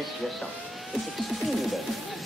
this yourself. It's extremely dangerous.